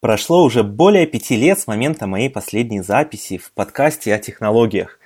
Прошло уже более пяти лет с момента моей последней записи в подкасте о технологиях.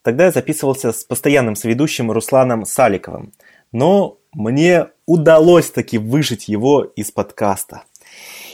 Тогда я записывался с постоянным соведущим Русланом Саликовым. Но мне удалось таки выжить его из подкаста.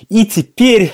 И теперь...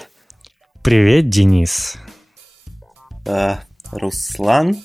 Привет, Денис. Э, Руслан?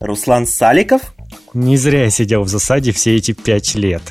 Руслан Саликов? Не зря я сидел в засаде все эти пять лет.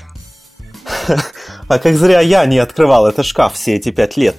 А как зря я не открывал этот шкаф все эти пять лет.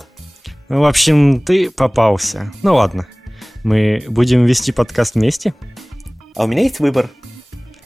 Ну, в общем, ты попался. Ну ладно. Мы будем вести подкаст вместе? А у меня есть выбор.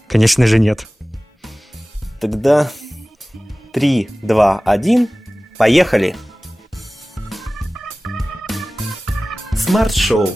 Конечно же нет. Тогда 3, 2, 1, поехали! Smart Show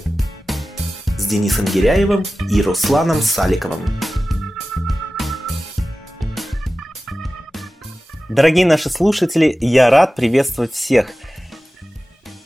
с Денисом Гиряевым и Русланом Саликовым. Дорогие наши слушатели, я рад приветствовать всех –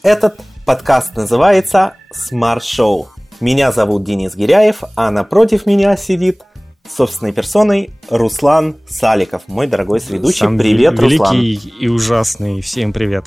этот подкаст называется Smart Show. Меня зовут Денис Гиряев, а напротив меня сидит собственной персоной Руслан Саликов, мой дорогой сведущий. Сам привет, великий Руслан. Великий и ужасный. Всем привет.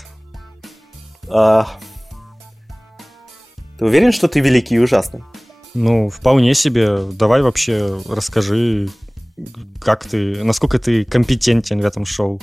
А... Ты уверен, что ты великий и ужасный? Ну, вполне себе. Давай вообще расскажи, как ты, насколько ты компетентен в этом шоу.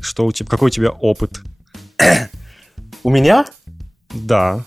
Что у тебя, какой у тебя опыт? У меня? Да.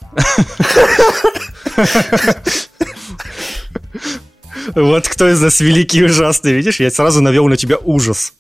Вот кто из нас великий и ужасный, видишь? Я сразу навел на тебя ужас.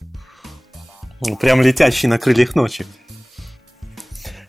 Прям летящий на крыльях ночи.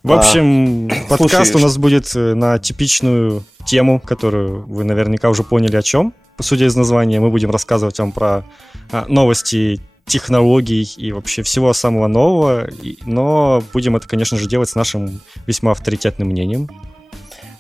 В общем, а, подкаст слушай, у нас будет э, на типичную тему, которую вы наверняка уже поняли о чем. Судя из названия, мы будем рассказывать вам про а, новости технологий и вообще всего самого нового, но будем это, конечно же, делать с нашим весьма авторитетным мнением.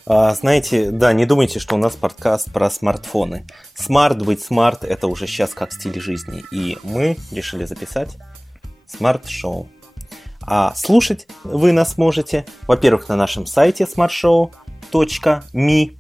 А, знаете, да, не думайте, что у нас подкаст про смартфоны. Smart, быть smart – это уже сейчас как стиль жизни. И мы решили записать Smart Show. А слушать вы нас можете, во-первых, на нашем сайте smartshow.me,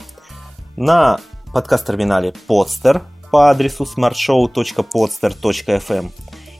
на подкаст-терминале Podster по адресу smartshow.podster.fm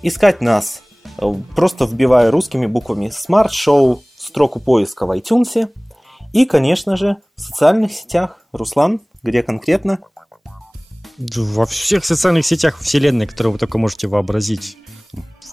искать нас, э, просто вбивая русскими буквами Smart Show в строку поиска в iTunes и, конечно же, в социальных сетях. Руслан, где конкретно? Во всех социальных сетях вселенной, которые вы только можете вообразить.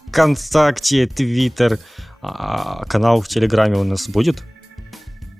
Вконтакте, Твиттер, а, канал в Телеграме у нас будет?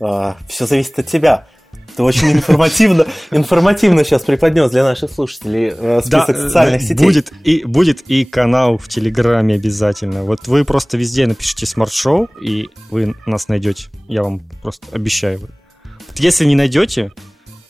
А, все зависит от тебя. Ты очень информативно, информативно сейчас преподнес для наших слушателей э, список да, социальных сетей. Будет и, будет и канал в Телеграме обязательно. Вот вы просто везде напишите смарт-шоу, и вы нас найдете. Я вам просто обещаю. Вот если не найдете,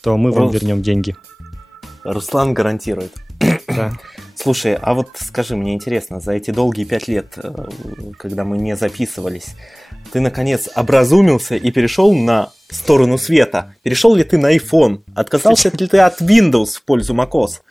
то мы вам Рус... вернем деньги. Руслан гарантирует. Да. Слушай, а вот скажи, мне интересно, за эти долгие пять лет, э, когда мы не записывались, ты наконец образумился и перешел на сторону света? Перешел ли ты на iPhone? Отказался ли ты от Windows в пользу macOS?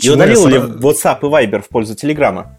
И удалил ли WhatsApp и Viber в пользу Телеграма?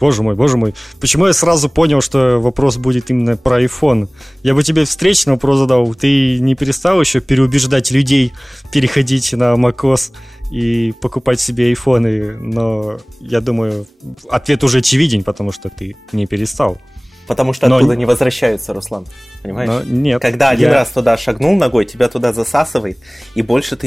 Боже мой, боже мой. Почему я сразу понял, что вопрос будет именно про iPhone? Я бы тебе встречный вопрос задал. Ты не перестал еще переубеждать людей переходить на macOS и покупать себе айфоны? Но я думаю, ответ уже очевиден, потому что ты не перестал. Потому что оттуда не возвращаются, Руслан. Понимаешь? Но нет. Когда один я... раз туда шагнул ногой, тебя туда засасывает, и больше ты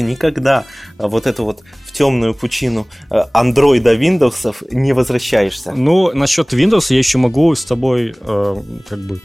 никогда а, вот эту вот в темную пучину а, андроида Windows не возвращаешься. Ну, насчет Windows я еще могу с тобой э, как бы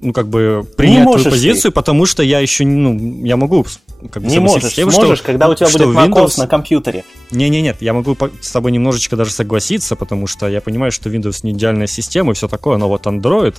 ну, как бы принять твою позицию, ты. потому что я еще, ну, я могу как бы Не можешь, тем, можешь, что, когда у тебя будет macOS Windows... на компьютере. Не-не-нет, я могу с тобой немножечко даже согласиться, потому что я понимаю, что Windows не идеальная система и все такое, но вот Android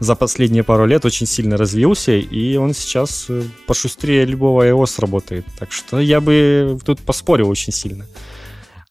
за последние пару лет очень сильно развился, и он сейчас э, пошустрее любого iOS работает. Так что я бы тут поспорил очень сильно.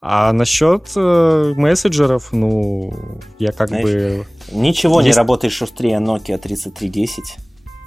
А насчет э, мессенджеров, ну, я как Знаешь, бы... Ничего Есть... не работает шустрее Nokia 3310.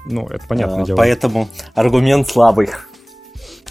Ну, это понятное а, дело. Поэтому аргумент слабый.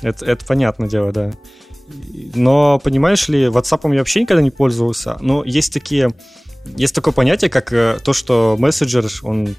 Это, это понятное дело, да. Но, понимаешь ли, WhatsApp я вообще никогда не пользовался. Но есть такие есть такое понятие, как э, то, что мессенджер, он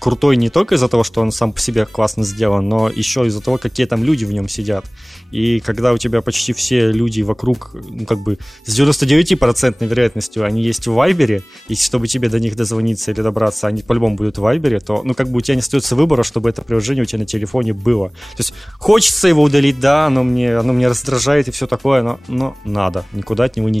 крутой не только из-за того, что он сам по себе классно сделан, но еще из-за того, какие там люди в нем сидят. И когда у тебя почти все люди вокруг, ну, как бы с 99% вероятностью они есть в Вайбере, и чтобы тебе до них дозвониться или добраться, они по-любому будут в Вайбере, то, ну, как бы у тебя не остается выбора, чтобы это приложение у тебя на телефоне было. То есть хочется его удалить, да, оно мне, оно мне раздражает и все такое, но, но надо, никуда от него не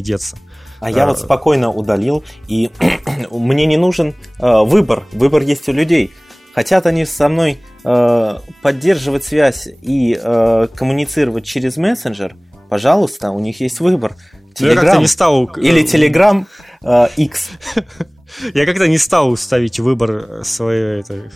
деться. А я вот спокойно удалил, и мне не нужен э, выбор. Выбор есть у людей. Хотят они со мной э, поддерживать связь и э, коммуницировать через мессенджер, пожалуйста, у них есть выбор. Telegram не стал... или Telegram э, X. Я как-то не стал ставить выбор своей это,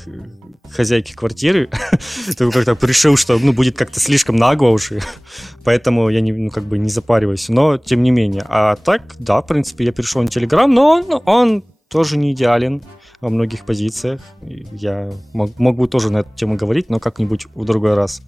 хозяйки квартиры. Ты как-то решил, что ну, будет как-то слишком нагло уже. Поэтому я не, ну, как бы не запариваюсь. Но тем не менее. А так, да, в принципе, я перешел на Telegram, но он, он тоже не идеален во многих позициях. Я мог, могу тоже на эту тему говорить, но как-нибудь в другой раз.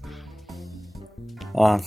А,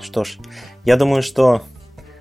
что ж, я думаю, что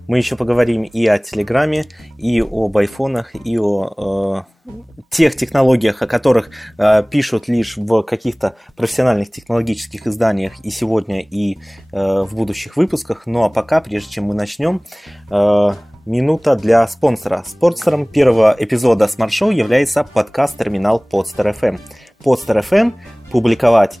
мы еще поговорим и о Телеграме, и об айфонах, и о э, тех технологиях, о которых э, пишут лишь в каких-то профессиональных технологических изданиях и сегодня, и э, в будущих выпусках. Ну а пока, прежде чем мы начнем, э, минута для спонсора. Спонсором первого эпизода Smart Show является подкаст-терминал Podster FM. Podster FM публиковать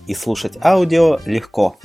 и слушать аудио легко.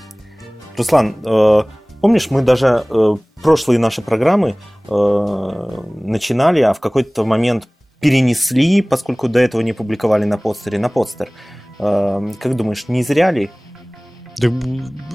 Руслан, э, Помнишь, мы даже э, прошлые наши программы э, начинали, а в какой-то момент перенесли, поскольку до этого не публиковали на подстере, на подстер. Э, как думаешь, не зря ли? Да,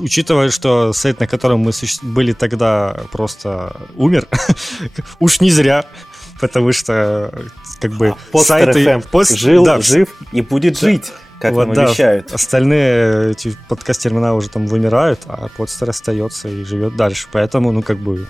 учитывая, что сайт, на котором мы были тогда, просто умер, уж не зря, потому что как бы а, сайты... FM пост... жил, да, жив и будет жить как вот, нам да, обещают. Остальные эти подкаст-терминалы уже там вымирают, а подстер остается и живет дальше. Поэтому, ну, как бы,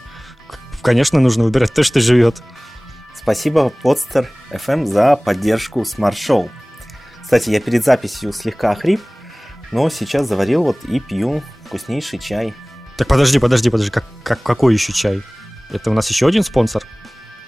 конечно, нужно выбирать то, что живет. Спасибо, Подстер FM, за поддержку Smart Show. Кстати, я перед записью слегка охрип, но сейчас заварил вот и пью вкуснейший чай. Так подожди, подожди, подожди, как, как, какой еще чай? Это у нас еще один спонсор?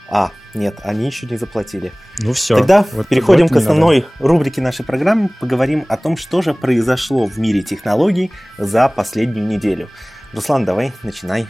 А, нет, они еще не заплатили. Ну все. Тогда вот, переходим вот к основной надо. рубрике нашей программы. Поговорим о том, что же произошло в мире технологий за последнюю неделю. Руслан, давай, начинай.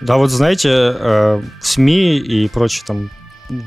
Да, вот знаете, э, СМИ и прочие там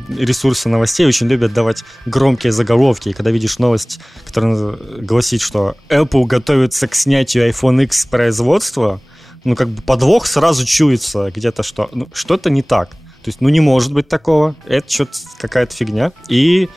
ресурсы новостей очень любят давать громкие заголовки. И когда видишь новость, которая гласит, что Apple готовится к снятию iPhone X с производства, ну, как бы подвох сразу чуется где-то, что ну, что-то не так. То есть, ну, не может быть такого. Это что-то какая-то фигня. И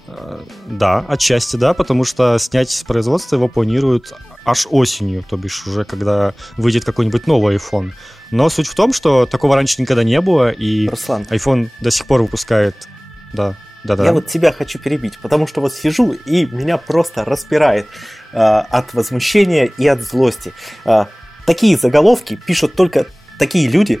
э, да, отчасти да, потому что снять с производства его планируют аж осенью, то бишь уже когда выйдет какой-нибудь новый iPhone. Но суть в том, что такого раньше никогда не было, и Руслан. iPhone до сих пор выпускает... Да, да, да. Я вот тебя хочу перебить, потому что вот сижу, и меня просто распирает э, от возмущения и от злости. Э, такие заголовки пишут только такие люди,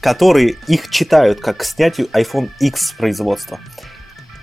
которые их читают как к снятию iPhone X с производства.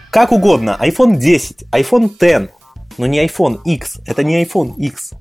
Как угодно, iPhone 10, iPhone X, но не iPhone X, это не iPhone X.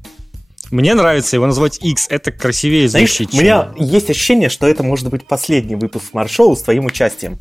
Мне нравится его назвать X, это красивее звучит. Знаешь, у меня есть ощущение, что это может быть последний выпуск смарт-шоу с твоим участием.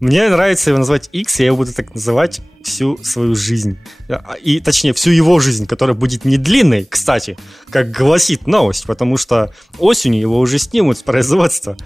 Мне нравится его назвать X, я буду так называть всю свою жизнь. И, точнее, всю его жизнь, которая будет не длинной, кстати, как гласит новость, потому что осенью его уже снимут с производства.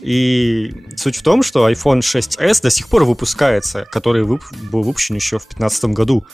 И суть в том, что iPhone 6s до сих пор выпускается, который был выпущен еще в 2015 году.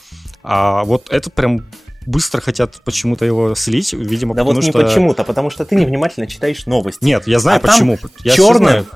А вот этот прям быстро хотят почему-то его слить, видимо, да потому вот не что... почему-то, а потому что ты невнимательно читаешь новости. Нет, я знаю а почему. я черным,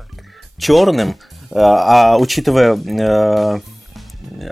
черным а, а учитывая э,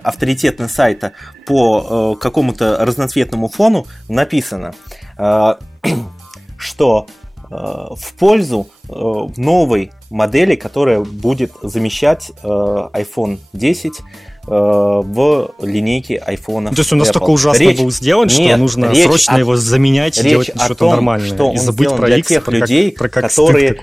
авторитетность сайта по э, какому-то разноцветному фону, написано, э, что в пользу новой модели, которая будет замещать iPhone 10 в линейке iPhone. То есть он настолько ужасно речь, был сделан, что нет, нужно срочно о, его заменять и делать что-то нормальное. Что и забыть про для X, тех про людей, как, про как которые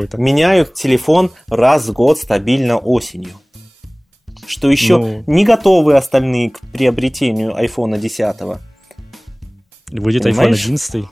меняют телефон раз в год стабильно осенью что еще ну... не готовы остальные к приобретению iPhone 10. Выйдет Понимаешь? iPhone 11.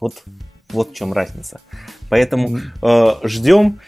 Вот, вот в чем разница. Поэтому э, ждем.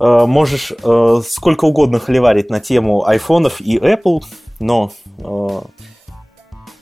Э, можешь э, сколько угодно холиварить на тему айфонов и Apple, но э,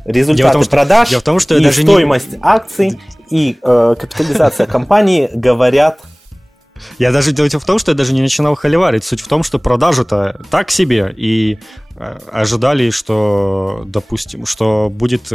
результаты том, что, продаж дело том, что и даже стоимость не... акций и э, капитализация компании говорят я даже дело в том, что я даже не начинал холиварить. Суть в том, что продажи-то так себе, и ожидали, что, допустим, что будет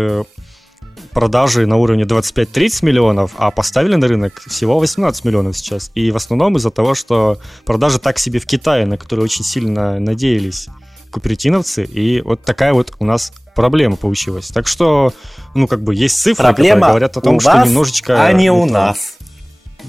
продажи на уровне 25-30 миллионов, а поставили на рынок всего 18 миллионов сейчас. И в основном из-за того, что продажи так себе в Китае, на которые очень сильно надеялись купертиновцы, и вот такая вот у нас проблема получилась. Так что, ну, как бы есть цифры, Проблема которые говорят о том, что немножечко... а не у нас.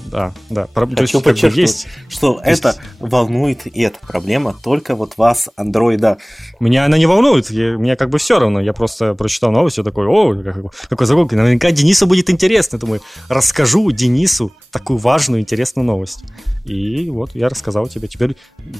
Да, да. Про... Хочу то есть, подчеркнуть, есть... что то есть- это волнует, и эта проблема только вот вас, андроида. Меня она не волнует, я- мне как бы все равно. Я просто прочитал новость, и такой, о, как- какой загрузка. Наверняка Денису будет интересно. Думаю, расскажу Денису такую важную, интересную новость. И вот я рассказал тебе. Теперь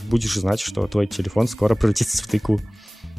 будешь знать, что твой телефон скоро превратится в тыкву.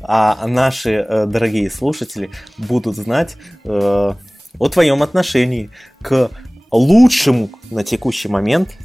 А наши э, дорогие слушатели будут знать э, о твоем отношении к лучшему на текущий момент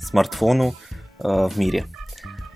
смартфону э, в мире.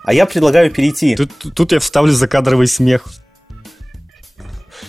А я предлагаю перейти. Тут, тут я вставлю закадровый смех.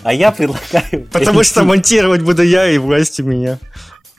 А я предлагаю. Потому перейти- что монтировать буду я и власти меня.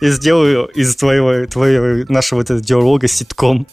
И сделаю из твоего, твоего нашего этого диалога ситком.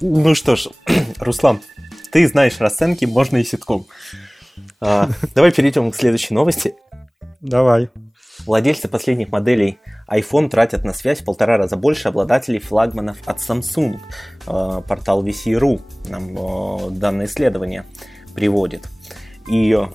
Ну что ж, Руслан, ты знаешь расценки, можно и ситком. А, давай перейдем к следующей новости. Давай. Владельцы последних моделей iPhone тратят на связь в полтора раза больше обладателей флагманов от Samsung. Э, Портал VC.ru нам э, данное исследование приводит. И э,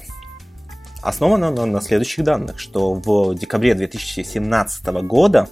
основано оно на следующих данных, что в декабре 2017 года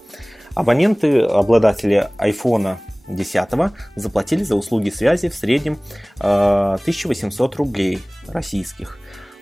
абоненты, обладатели iPhone 10 заплатили за услуги связи в среднем э, 1800 рублей российских,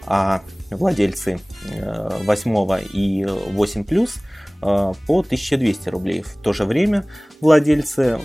а владельцы э, 8 и 8 плюс э, по 1200 рублей. В то же время владельцы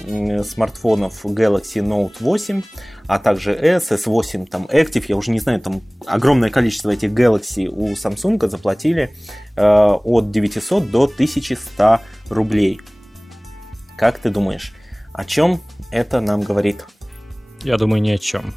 смартфонов Galaxy Note 8, а также S, S8, там Active, я уже не знаю, там огромное количество этих Galaxy у Samsung заплатили э, от 900 до 1100 рублей. Как ты думаешь, о чем это нам говорит? Я думаю, ни о чем.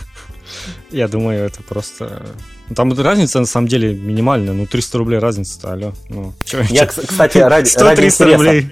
Я думаю, это просто... Ну, Там разница на самом деле минимальная, ну 300 рублей разница, алло. Ну, чё- Я, чё? кстати, ради, ради 100-300 интереса, рублей.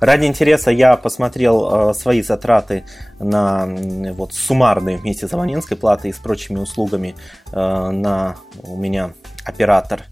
ради интереса я посмотрел э, свои затраты на вот суммарные вместе с абонентской платой и с прочими услугами э, на у меня оператор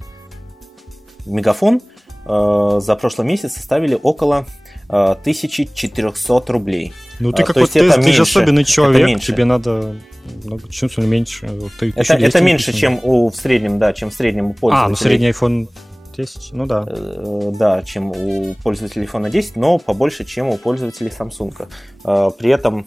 Мегафон э, за прошлый месяц составили около 1400 рублей. Ну ты А, то какой есть ты, ты же особенный человек, тебе надо много, чуть меньше. Ты Это, 1200 это меньше, чем у в среднем, да, чем в среднем у А, пользователей. ну средний iPhone 10, ну да. Э, да, чем у пользователей iPhone 10, но побольше, чем у пользователей Samsung. Э, При этом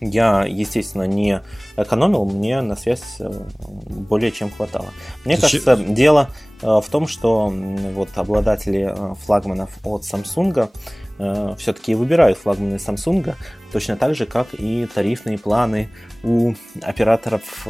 я, естественно, не экономил, мне на связь э, более чем хватало. Мне Ты кажется, дело э, в том, что вот обладатели э, флагманов от Samsung все-таки выбирают флагманы Samsung точно так же, как и тарифные планы у операторов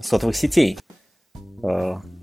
сотовых сетей.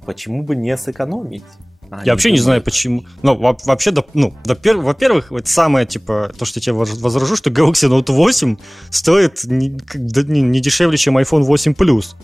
Почему бы не сэкономить? А, Я вообще не знаю, почему. Ну, во- вообще, ну, пер- во-первых, вот самое, типа, то, что я тебе воз- возражу, что Galaxy Note 8 стоит не, не- не дешевле, чем iPhone 8 Plus.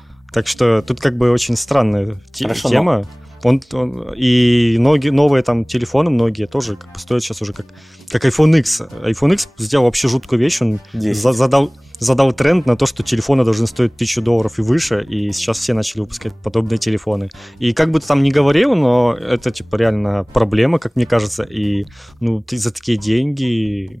Так что тут как бы очень странная Хорошо, но- тема. Он, он- и ноги, новые там телефоны многие тоже как бы стоят сейчас уже как, как iPhone X. iPhone X сделал вообще жуткую вещь, он 10. за- задал, задал тренд на то, что телефоны должны стоить 1000 долларов и выше, и сейчас все начали выпускать подобные телефоны. И как бы ты там ни говорил, но это, типа, реально проблема, как мне кажется, и, ну, ты за такие деньги,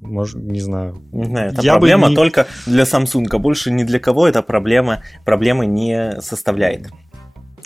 может, не знаю. Не знаю, это Я проблема не- только для Samsung, больше ни для кого эта проблема проблемы не составляет.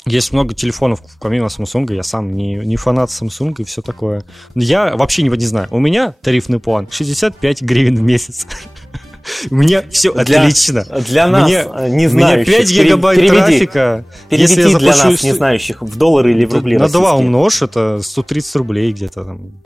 Есть много телефонов, помимо Samsung, я сам не, не фанат Samsung и все такое. Но Я вообще не, не знаю, у меня тарифный план 65 гривен в месяц. Мне все Для- отлично. Для нас, Мне- э, не У меня знающих, 5 пере- гигабайт переведи, трафика. переведи Если я для заплачу нас, не знающих, в доллары или в рубли На 2 российские. умножь, это 130 рублей где-то там.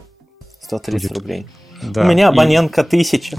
130 будет. рублей. Да. У меня И- абонентка 1000.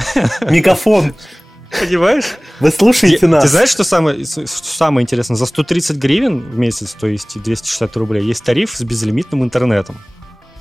Мегафон. Понимаешь? Вы слушаете нас? ты знаешь, что самое, что самое интересное? За 130 гривен в месяц, то есть 260 рублей, есть тариф с безлимитным интернетом.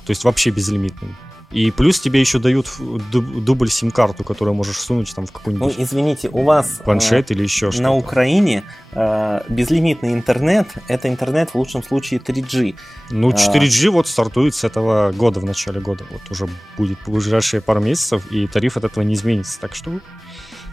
То есть вообще безлимитным. И плюс тебе еще дают дубль сим-карту, которую можешь сунуть там в какой-нибудь Ну, извините, у вас планшет э, или еще что-то. На Украине э, безлимитный интернет – это интернет в лучшем случае 3G. Ну, 4G а... вот стартует с этого года, в начале года. Вот уже будет в ближайшие пару месяцев, и тариф от этого не изменится. Так что,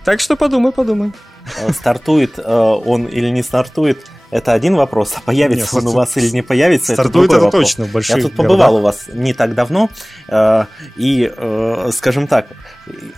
так что подумай, подумай. Э, стартует э, он или не стартует – это один вопрос, а появится Нет, он у вас или не появится, стартует это, это точно в больших Я тут побывал у вас не так давно, э, и, э, скажем так,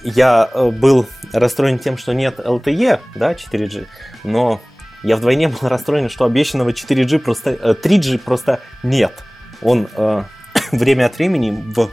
я был расстроен тем, что нет LTE, да, 4G, но я вдвойне был расстроен, что обещанного 4G просто, 3G просто нет. Он время от времени, в,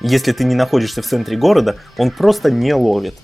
если ты не находишься в центре города, он просто не ловит.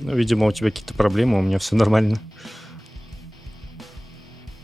Ну, видимо, у тебя какие-то проблемы, у меня все нормально.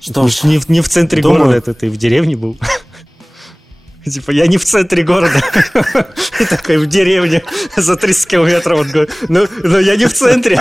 Что ж, не, не в центре думаю... города, это ты в деревне был. Типа, я не в центре города. И такой в деревне за 30 километров. Он говорит, ну, но я не в центре.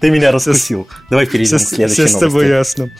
Ты меня раскусил. Давай перейдем к следующей новости. Все с тобой ясно.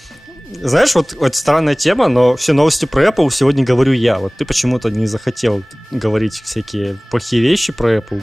Знаешь, вот, вот странная тема, но все новости про Apple сегодня говорю я. Вот ты почему-то не захотел говорить всякие плохие вещи про Apple ну,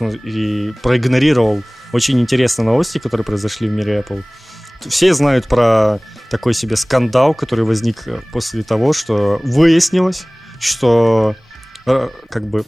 и проигнорировал очень интересные новости, которые произошли в мире Apple. Все знают про такой себе скандал, который возник э, после того, что выяснилось, что э, как бы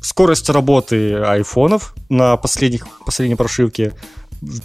скорость работы айфонов на последних, последней прошивке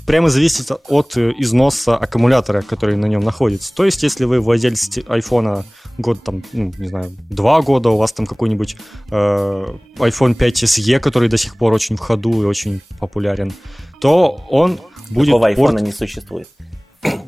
прямо зависит от э, износа аккумулятора, который на нем находится. То есть, если вы владелец айфона год там, ну, не знаю, два года, у вас там какой-нибудь э, iPhone 5 SE, который до сих пор очень в ходу и очень популярен, то он будет... Такого порт... айфона не существует.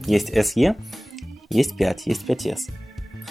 Есть SE, есть 5, есть 5S.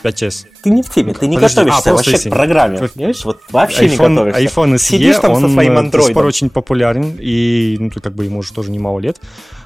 5S. Ты не в теме, ты не Подожди, готовишься а, вообще если... к программе. Понимаешь, вот вообще iPhone, не готовишься. iPhone SE, Сидишь там он со своим Android. до сих пор очень популярен, и ну, как бы ему уже тоже немало лет.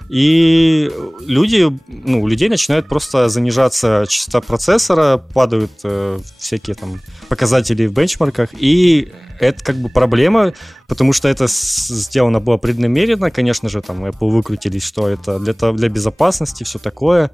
И люди, ну, у людей начинают просто занижаться частота процессора, падают э, всякие там показатели в бенчмарках, и это как бы проблема, потому что это сделано было преднамеренно, конечно же, там Apple выкрутились, что это для, для безопасности, все такое.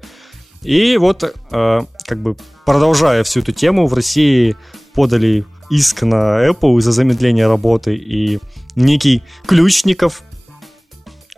И вот, э, как бы продолжая всю эту тему, в России подали иск на Apple из-за замедления работы, и некий Ключников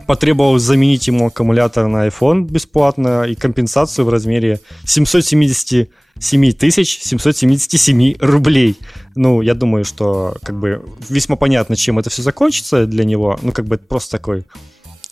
потребовал заменить ему аккумулятор на iPhone бесплатно и компенсацию в размере 777 777 рублей. Ну, я думаю, что как бы весьма понятно, чем это все закончится для него. Ну, как бы это просто такой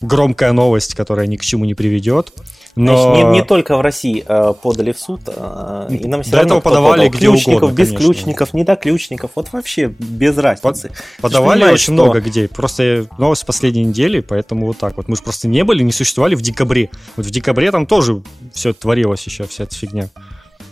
громкая новость, которая ни к чему не приведет. Но... Значит, не, не только в России э, подали в суд, э, и нам все До этого подавали где ключников, угодно, без конечно. ключников, не до ключников, вот вообще без разницы. Под, подавали очень что... много где, просто новость последней недели, поэтому вот так вот. Мы же просто не были, не существовали в декабре. Вот в декабре там тоже все творилось еще, вся эта фигня.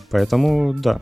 Поэтому, да.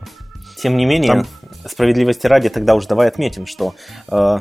Тем не менее, там... справедливости ради, тогда уже давай отметим, что, э,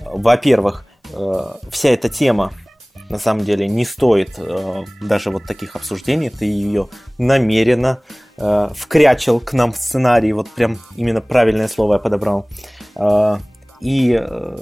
во-первых, э, вся эта тема на самом деле не стоит э, даже вот таких обсуждений. Ты ее намеренно э, вкрячил к нам в сценарий. Вот прям именно правильное слово я подобрал. Э, и э,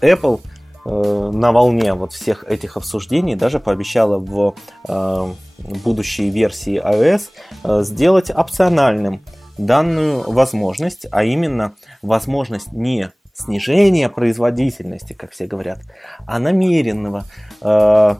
Apple э, на волне вот всех этих обсуждений даже пообещала в э, будущей версии iOS э, сделать опциональным данную возможность, а именно возможность не снижения производительности, как все говорят, а намеренного э,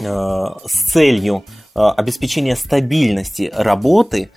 э, с целью э, обеспечения стабильности работы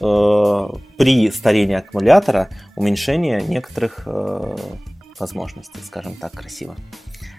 э, при старении аккумулятора, уменьшения некоторых э, возможностей, скажем так, красиво.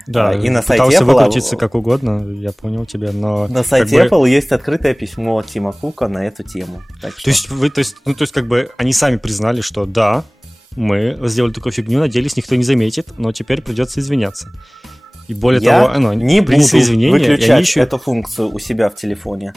Да, и на сайте Apple выкрутиться как угодно, я понял тебя, но... На сайте Apple бы... есть открытое письмо Тима Кука на эту тему. Так что... То есть вы, то есть, ну, то есть как бы они сами признали, что да, мы сделали такую фигню, надеялись, никто не заметит, но теперь придется извиняться. И более Я того, ну, не буду извинения, выключать еще... эту функцию у себя в телефоне.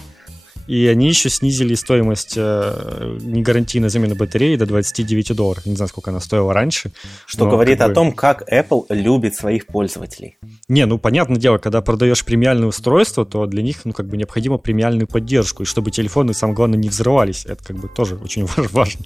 И они еще снизили стоимость э, негарантийной замены батареи до 29 долларов. Не знаю, сколько она стоила раньше. Что говорит как бы... о том, как Apple любит своих пользователей. Не, ну понятное дело, когда продаешь премиальное устройство, то для них ну как бы необходимо премиальную поддержку, и чтобы телефоны, самое главное, не взрывались. Это как бы тоже очень важно.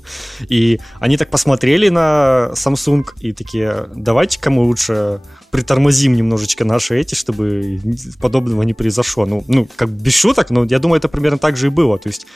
И они так посмотрели на Samsung и такие, давайте-ка мы лучше притормозим немножечко наши эти, чтобы подобного не произошло. Ну, ну как бы без шуток, но я думаю, это примерно так же и было. То есть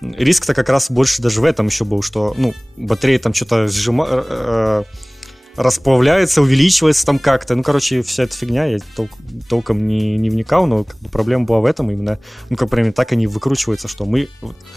риск-то как раз больше даже в этом еще был, что, ну, батарея там что-то сжима... Э, э, расплавляется, увеличивается там как-то. Ну, короче, вся эта фигня, я тол- толком не, не вникал, но как бы, проблема была в этом именно. Ну, как примерно так они выкручиваются, что мы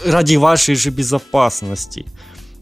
ради вашей же безопасности.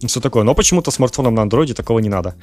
И все такое. Но почему-то смартфоном на андроиде такого не надо.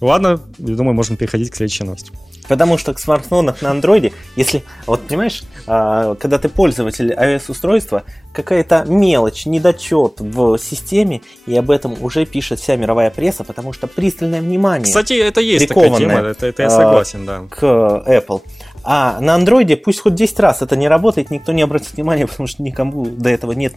Ладно, я думаю, можем переходить к следующей новости. Потому что к смартфонам на андроиде, если, вот понимаешь, а, когда ты пользователь iOS-устройства, какая-то мелочь, недочет в системе, и об этом уже пишет вся мировая пресса, потому что пристальное внимание. Кстати, это есть такая тема, это, это я согласен, да. К Apple. А на андроиде пусть хоть 10 раз это не работает, никто не обратит внимания, потому что никому до этого нет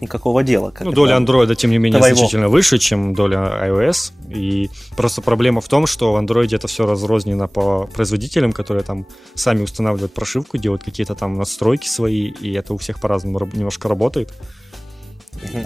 никакого дела. ну, доля андроида, тем не менее, твоего. значительно выше, чем доля iOS. И просто проблема в том, что в андроиде это все разрознено по производителям, которые там сами устанавливают прошивку, делают какие-то там настройки свои, и это у всех по-разному немножко работает.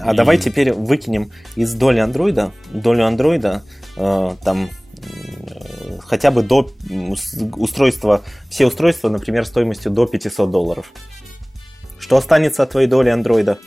А и... давай теперь выкинем из доли андроида, долю андроида, э, там хотя бы до устройства, все устройства, например, стоимостью до 500 долларов. Что останется от твоей доли андроида?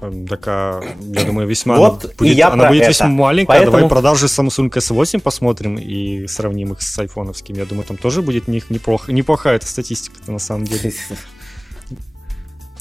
Эм, так, а, я думаю, весьма вот она будет, я она будет это. весьма маленькая. Поэтому... Давай продажи Samsung S8 посмотрим и сравним их с айфоновским. Я думаю, там тоже будет них неплохо, неплохая эта статистика на самом деле.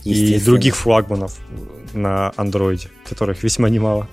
И других флагманов на андроиде, которых весьма немало.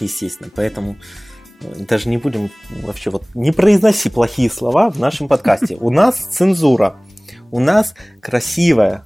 Естественно, поэтому э, даже не будем вообще вот не произноси плохие слова в нашем подкасте. У нас цензура, у нас красивая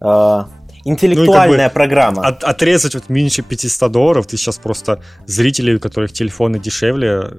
э, интеллектуальная ну, как бы программа. От, отрезать вот меньше 500 долларов, ты сейчас просто зрителей, у которых телефоны дешевле,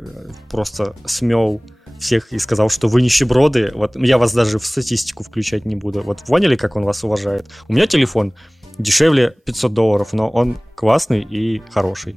просто смел всех и сказал, что вы нищеброды. Вот я вас даже в статистику включать не буду. Вот поняли, как он вас уважает? У меня телефон дешевле 500 долларов, но он классный и хороший.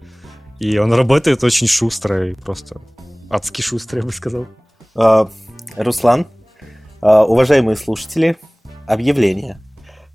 И он работает очень шустро и просто адски шустро, я бы сказал. А, Руслан, а, уважаемые слушатели, объявление.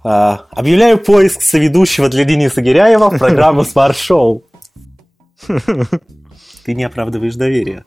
А, объявляю поиск соведущего для Дениса Гиряева в программу Smart Show. Ты не оправдываешь доверие.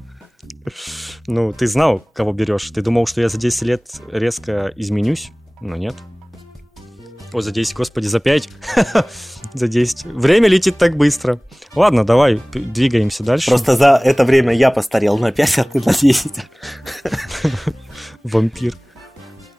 Ну, ты знал, кого берешь. Ты думал, что я за 10 лет резко изменюсь, но нет. О, за 10, господи, за 5. за 10. Время летит так быстро. Ладно, давай, двигаемся дальше. Просто за это время я постарел на 5, а ты на 10. Вампир.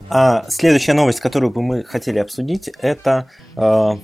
А следующая новость, которую бы мы хотели обсудить, это э,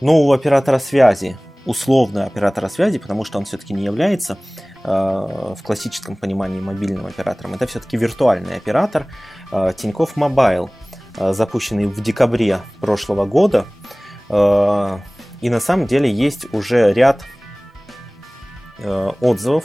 нового оператора связи, условного оператора связи, потому что он все-таки не является э, в классическом понимании мобильным оператором. Это все-таки виртуальный оператор э, Тинькофф Mobile, э, запущенный в декабре прошлого года. Э, и на самом деле есть уже ряд э, отзывов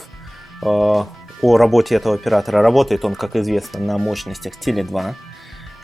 э, о работе этого оператора. Работает он, как известно, на мощностях Теле2.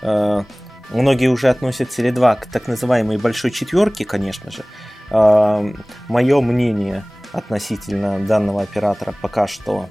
Э, многие уже относят Теле2 к так называемой большой четверке, конечно же. Э, Мое мнение относительно данного оператора пока что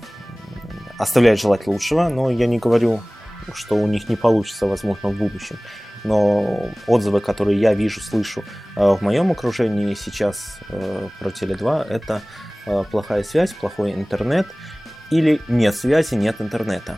оставляет желать лучшего, но я не говорю, что у них не получится, возможно, в будущем. Но отзывы, которые я вижу, слышу э, в моем окружении сейчас про Теле2, это плохая связь, плохой интернет – или нет связи, нет интернета.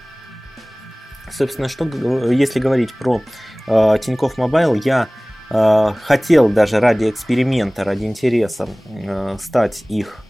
Собственно, что если говорить про э, Тинькофф Мобайл, я э, хотел даже ради эксперимента, ради интереса э, стать их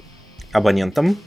абонентом,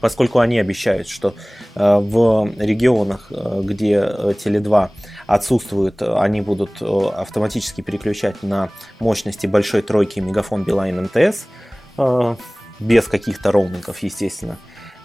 поскольку они обещают, что э, в регионах, э, где э, Теле2 отсутствуют, они будут автоматически переключать на мощности большой тройки Мегафон Билайн МТС, без каких-то роумингов, естественно.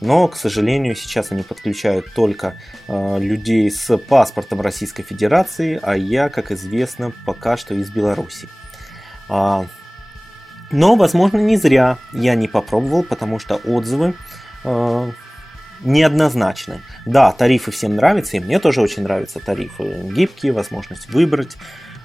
Но, к сожалению, сейчас они подключают только э, людей с паспортом Российской Федерации, а я, как известно, пока что из Беларуси. А, но, возможно, не зря я не попробовал, потому что отзывы неоднозначны. Да, тарифы всем нравятся, и мне тоже очень нравятся тарифы. Гибкие, возможность выбрать,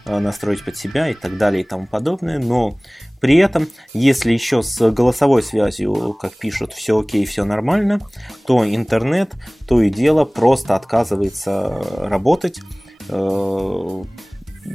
э, настроить под себя и так далее и тому подобное. Но при этом, если еще с голосовой связью, как пишут, все окей, все нормально, то интернет то и дело просто отказывается работать.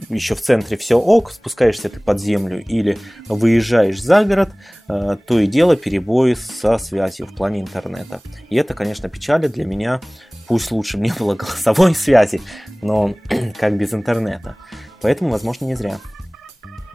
Еще в центре все ок, спускаешься ты под землю или выезжаешь за город, э, то и дело перебои со связью в плане интернета. И это, конечно, печалит для меня. Пусть лучше мне было голосовой связи, но как без интернета. Поэтому, возможно, не зря.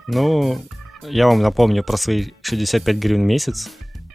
Ну, я вам напомню про свои 65 гривен в месяц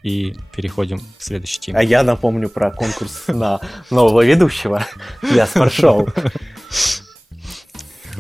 и переходим к следующей теме. А я напомню про конкурс на нового ведущего. Я споршоу.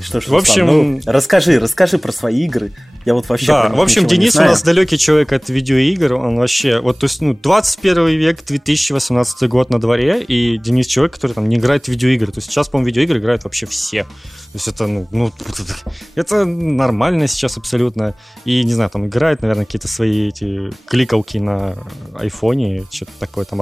Что ж, в общем, ну, расскажи, расскажи про свои игры. Я вот вообще. Да, в общем, Денис у нас далекий человек от видеоигр. Он вообще, вот, то есть, ну, 21 век, 2018 год на дворе, и Денис человек, который там не играет в видеоигры. То есть сейчас, по-моему, видеоигры играют вообще все. То есть это, ну, ну, это нормально сейчас абсолютно. И, не знаю, там играет, наверное, какие-то свои эти кликалки на айфоне, что-то такое там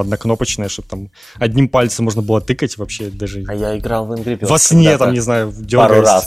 однокнопочное, чтобы там одним пальцем можно было тыкать вообще даже. А я играл в Angry Birds. Во сне там, не знаю, Пару раз.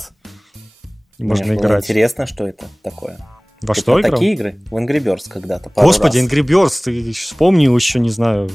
Можно Мне играть. интересно, что это такое. Во Ты что играл? такие игры? В Angry Birds когда-то. Господи, раз. Angry Birds, ты вспомнил еще, не знаю,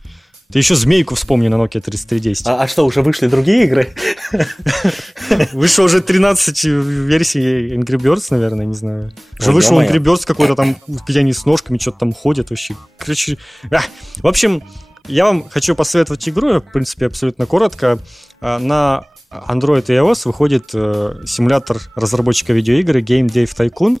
ты еще змейку вспомни на Nokia 3310. А, а что, уже вышли другие игры? Вышло уже 13 версий Angry Birds, наверное, не знаю. Уже вышел Angry Birds какой-то там, где они с ножками что-то там ходят вообще. Короче, а, в общем, я вам хочу посоветовать игру, в принципе, абсолютно коротко. А, на Android и iOS выходит э, симулятор разработчика видеоигры Game Dave Tycoon.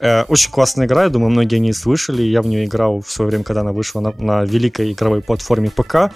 Э, очень классная игра, я думаю, многие о ней слышали. Я в нее играл в свое время, когда она вышла на, на великой игровой платформе ПК.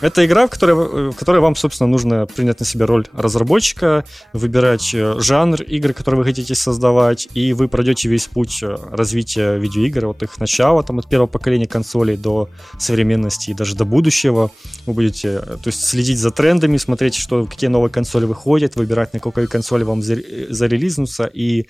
Это игра, в которой, э, в которой вам, собственно, нужно принять на себя роль разработчика, выбирать э, жанр игр, который вы хотите создавать, и вы пройдете весь путь развития видеоигр, от их начала, там, от первого поколения консолей до современности и даже до будущего. Вы будете то есть, следить за трендами, смотреть, что, какие новые консоли выходят, выбирать, на какой консоли вам зарелизнуться, и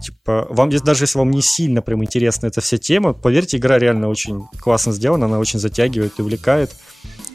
Типа, вам здесь, даже если вам не сильно прям интересна эта вся тема, поверьте, игра реально очень классно сделана, она очень затягивает и увлекает.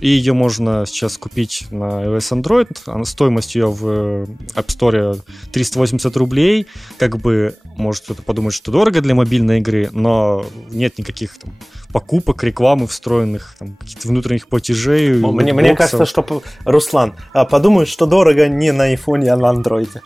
И ее можно сейчас купить на iOS Android. Стоимость ее в э, App Store 380 рублей. Как бы, может кто-то подумать, что дорого для мобильной игры, но нет никаких там покупок, рекламы встроенных, там, каких-то внутренних платежей. Мне, мне кажется, что, Руслан, а, подумают, что дорого не на iPhone, а на андроиде.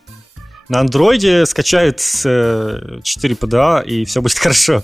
На андроиде скачают с 4 PDA, и все будет хорошо.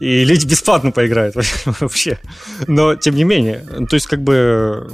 И люди бесплатно поиграют вообще. Но, тем не менее, то есть, как бы...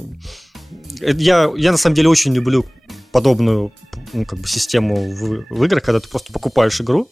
Я, я на самом деле очень люблю подобную ну, как бы систему в, в играх, когда ты просто покупаешь игру,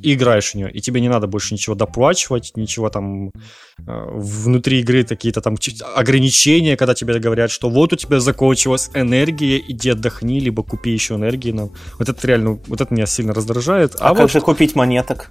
и играешь в нее, и тебе не надо больше ничего доплачивать, ничего там э, внутри игры какие-то там ограничения, когда тебе говорят, что вот у тебя закончилась энергия, иди отдохни, либо купи еще энергии. Нам. Вот это реально, вот это меня сильно раздражает. А, а вот... как же купить монеток?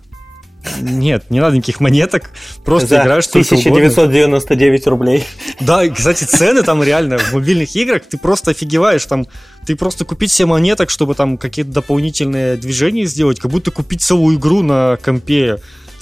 Нет, не надо никаких монеток, просто За играешь 1999 рублей. Да, кстати, цены там реально в мобильных играх, ты просто офигеваешь, там, ты просто купить себе монеток, чтобы там какие-то дополнительные движения сделать, как будто купить целую игру на компе.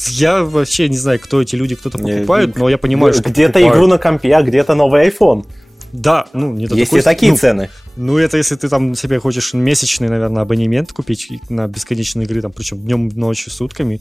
Я вообще не знаю, кто эти люди, кто-то покупает, но я понимаю, что Где-то игру на компе, а где-то новый iPhone. Да, ну не Есть такой, и такие ну, цены. Ну, это если ты там себе хочешь месячный, наверное, абонемент купить на бесконечные игры, там, причем днем, ночью, сутками.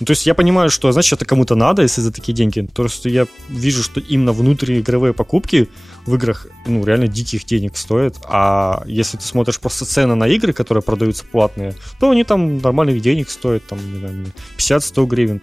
Ну, то есть я понимаю, что, значит, это кому-то надо, если за такие деньги. То есть я вижу, что именно внутриигровые покупки в играх, ну, реально диких денег стоят. А если ты смотришь просто цены на игры, которые продаются платные, то они там нормальных денег стоят, там, не знаю, 50-100 гривен.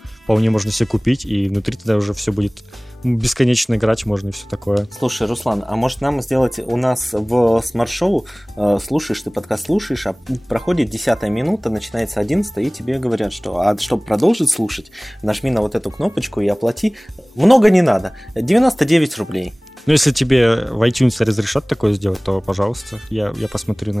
Вполне можно себе купить, и внутри тогда уже все будет бесконечно играть можно и все такое. Слушай, Руслан, а может нам сделать у нас в смарт-шоу, э, слушаешь ты подкаст, слушаешь, а проходит десятая минута, начинается одиннадцатая, и тебе говорят, что а чтобы продолжить слушать, нажми на вот эту кнопочку и оплати. Много не надо, 99 рублей. Ну, если тебе в iTunes разрешат такое сделать, то, пожалуйста, я, я посмотрю на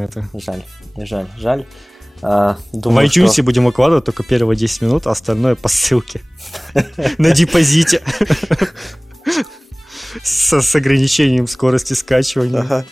это. Жаль, жаль, жаль. А, думаю, в iTunes что... будем выкладывать только первые 10 минут, а остальное по ссылке на депозите. С, с ограничением скорости скачивания. Ага.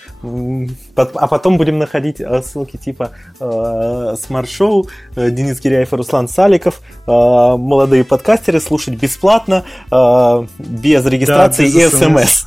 А потом будем находить э, ссылки типа э, смарт-шоу, э, Денис Киряев и Руслан Саликов, э, молодые подкастеры, слушать бесплатно, э, без регистрации да, без и смс.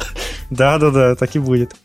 Да-да-да, так и будет.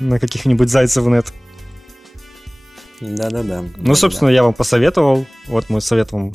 На каких-нибудь зайцев.нет. Да-да-да. Ну, собственно, я вам посоветовал. Вот мой совет вам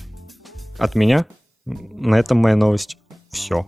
от меня. На этом моя новость. Все.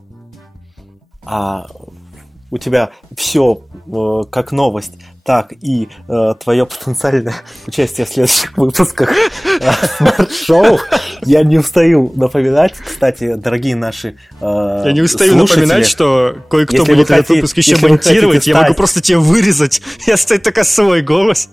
А у тебя все э, как новость, так и э, твое потенциальное участие в следующих выпусках э, смарт-шоу. Я не устаю напоминать, кстати, дорогие наши э, Я не устаю напоминать, что кое-кто будет этот выпуск еще монтировать, я могу просто тебе вырезать и оставить только свой голос.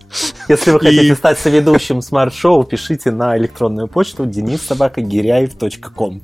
Если вы хотите стать соведущим смарт-шоу, пишите на электронную почту denis собака kiryaev.com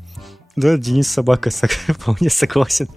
Да, Денис Собака вполне согласен.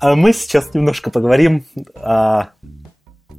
А, мы сейчас немножко поговорим о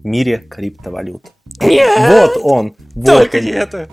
мире криптовалют. Нет! Вот он. Вот Только он. не это.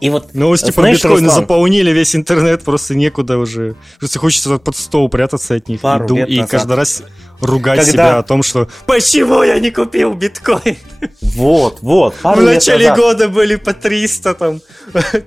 И вот, Новости про биткоины Руслан, заполнили весь интернет, просто некуда уже. Просто хочется под стол прятаться от них пару и, и каждый раз ругать Когда... себя о том, что «Почему я не купил биткоин?» Вот, вот. В начале назад. года были по 300, там,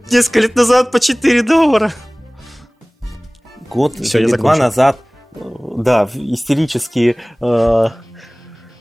несколько лет назад по 4 доллара. Год Все, или два назад да, истерические э,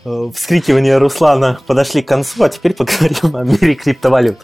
э, вскрикивания Руслана подошли к концу, а теперь поговорим о мире криптовалют.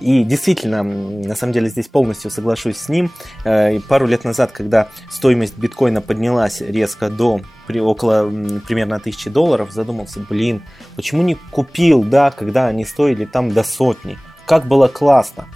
И действительно, на самом деле здесь полностью соглашусь с ним. Э, пару лет назад, когда стоимость биткоина поднялась резко до при, около примерно 1000 долларов, задумался, блин, почему не купил, да, когда они стоили там до сотни? Как было классно.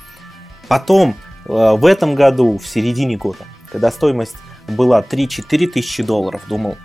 Потом, в этом году, в середине года, когда стоимость была 3-4 тысячи долларов. Думал,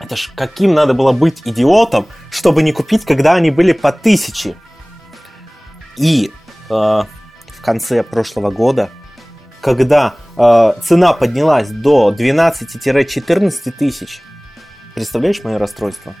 это ж каким надо было быть идиотом, чтобы не купить, когда они были по тысяче. И э, в конце прошлого года, когда э, цена поднялась до 12-14 тысяч, представляешь мое расстройство?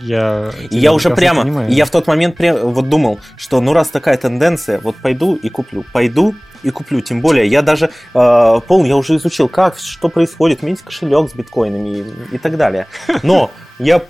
Я, и я уже прямо, понимаю. я в тот момент вот думал, что ну раз такая тенденция, вот пойду и куплю, пойду и куплю. Тем более, я даже э, пол, я уже изучил, как, что происходит, у меня есть кошелек с биткоинами и, и так далее. Но я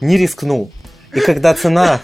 не рискнул. И когда цена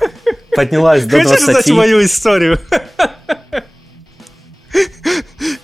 поднялась до 20... Хочешь мою историю?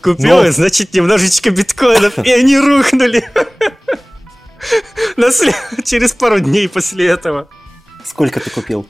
Купил, Но... значит, немножечко биткоинов, и они рухнули. Через пару дней после этого. Сколько ты купил?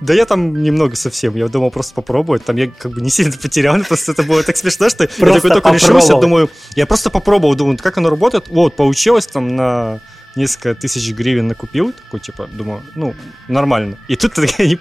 Да я там немного совсем. Я думал просто попробовать. Там я как бы не сильно потерял. Просто это было так смешно, что я такой только решился. Думаю, я просто попробовал. Думаю, как оно работает. Вот, получилось там на несколько тысяч гривен накупил, такой, типа, думаю, ну, нормально. И тут они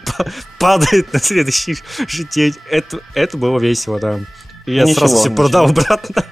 падают на следующий же день. Это, это было весело, да. И я ничего, сразу все ничего. продал обратно.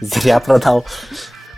Зря продал.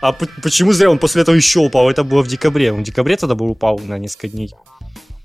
А почему зря он после этого еще упал? Это было в декабре. Он в декабре тогда был упал на несколько дней.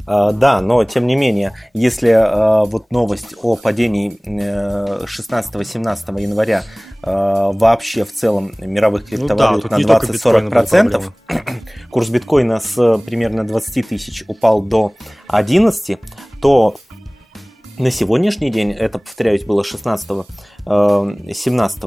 А, да, но тем не менее, если а, вот новость о падении 16-17 января а, вообще в целом мировых криптовалют ну, да, на 20-40%, курс биткоина с примерно 20 тысяч упал до 11, то на сегодняшний день, это, повторяюсь, было 16-17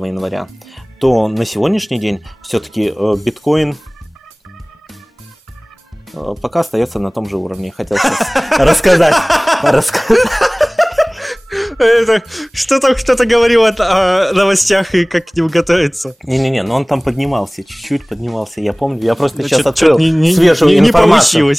января, то на сегодняшний день все-таки э, биткоин Э, пока остается на том же уровне. Хотел сейчас рассказать. Это, что там кто-то говорил о, новостях и как к ним готовиться? Не-не-не, но он там поднимался, чуть-чуть поднимался. Я помню, я просто сейчас открыл свежую информацию.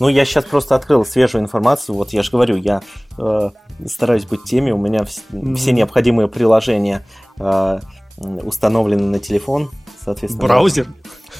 Ну, я сейчас просто открыл свежую информацию. Вот я же говорю, я э, стараюсь быть теми, у меня вс- все необходимые приложения э, установлены на телефон, соответственно. Браузер?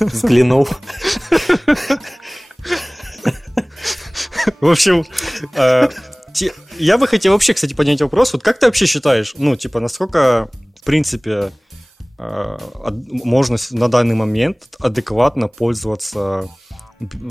Взглянул. В общем, э, я бы хотел вообще, кстати, поднять вопрос. Вот как ты вообще считаешь, ну, типа, насколько, в принципе, э, можно на данный момент адекватно пользоваться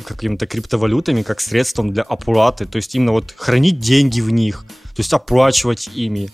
какими-то криптовалютами как средством для оплаты, то есть именно вот хранить деньги в них, то есть оплачивать ими,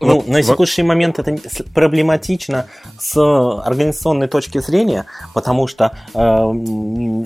ну, вот, на текущий вот. момент это проблематично с организационной точки зрения, потому что э,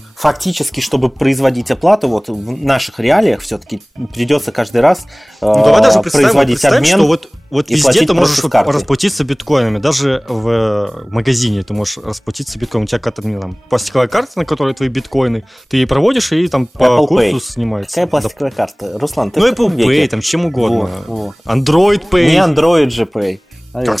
фактически, чтобы производить оплату, вот в наших реалиях все-таки придется каждый раз э, ну, давай даже производить обмен. Что вот, вот везде ты можешь расплатиться биткоинами, даже в магазине ты можешь расплатиться биткоином. У тебя какая-то там, пластиковая карта, на которой твои биткоины, ты ее проводишь и там по Apple курсу Pay. снимается. Какая пластиковая да. карта? Руслан, ты Ну Apple Pay, там чем угодно. Во, во. Android Pay. Не Android же Pay. А как в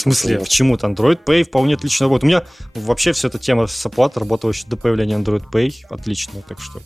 смысле? Почему-то Android Pay вполне отлично работает. У меня вообще вся эта тема с оплатой работала еще до появления Android Pay. Отлично, так что...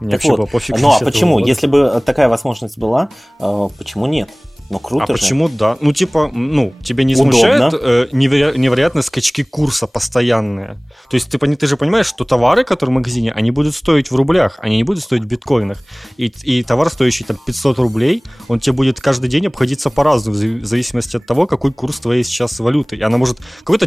Мне так вообще вот, было пофиг. Ну а почему? Года. Если бы такая возможность была, э, почему нет? Ну, круто А же. почему да? Ну, типа, ну, тебе не Удобно. смущает э, неверо- невероятные скачки курса постоянные? То есть ты, ты же понимаешь, что товары, которые в магазине, они будут стоить в рублях, они не будут стоить в биткоинах. И, и товар, стоящий там 500 рублей, он тебе будет каждый день обходиться по-разному, в зави- в зависимости от того, какой курс твоей сейчас валюты. И она может какой-то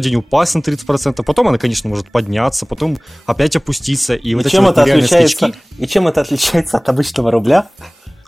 день упасть на 30%, потом она, конечно, может подняться, потом опять опуститься. И, И вот чем это отличается? скачки, И чем это отличается от обычного рубля?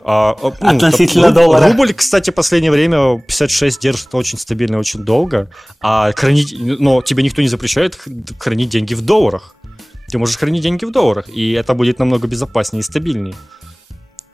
А, а, ну, Относительно руб- доллара. Рубль, кстати, последнее время 56 держит очень стабильно, очень долго. А хранить, но тебе никто не запрещает хранить деньги в долларах. Ты можешь хранить деньги в долларах, и это будет намного безопаснее и стабильнее.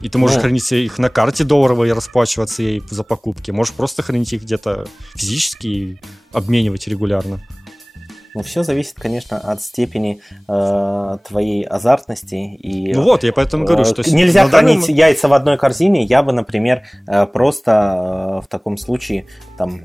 И ты можешь Ну. хранить их на карте долларовой и расплачиваться ей за покупки. Можешь просто хранить их где-то физически и обменивать регулярно. Ну, все зависит, конечно, от степени э, твоей азартности и... Ну вот, я поэтому говорю, э, что... Нельзя данный хранить яйца в одной корзине. Я бы, например, э, просто э, в таком случае там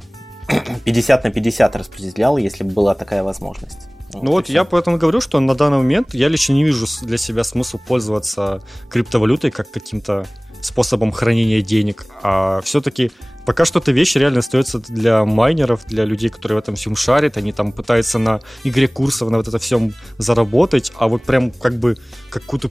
50 на 50 распределял, если бы была такая возможность. Ну вот и я поэтому говорю, что на данный момент я лично не вижу для себя смысл пользоваться криптовалютой как каким-то способом хранения денег, а все-таки пока что эта вещь реально остается для майнеров, для людей, которые в этом всем шарят, они там пытаются на игре курсов, на вот это всем заработать, а вот прям как бы какую-то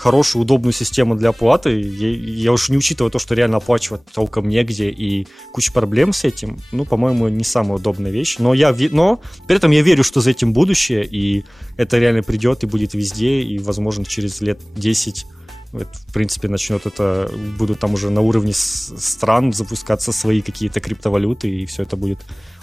хорошую, удобную систему для оплаты, я, я уж не учитывая то, что реально оплачивать толком негде и куча проблем с этим, ну, по-моему, не самая удобная вещь. Но я, но при этом я верю, что за этим будущее, и это реально придет и будет везде, и, возможно, через лет 10 это, в принципе, начнет это, будут там уже на уровне стран запускаться свои какие-то криптовалюты, и все это будет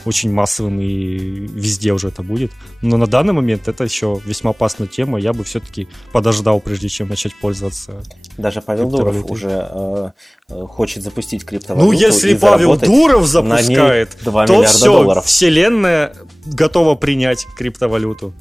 очень массовым, и везде уже это будет. Но на данный момент это еще весьма опасная тема, я бы все-таки подождал, прежде чем начать пользоваться. Даже Павел Дуров уже э, э, хочет запустить криптовалюту. Ну, если Павел Дуров запускает, ней 2 то все, долларов. вселенная готова принять криптовалюту.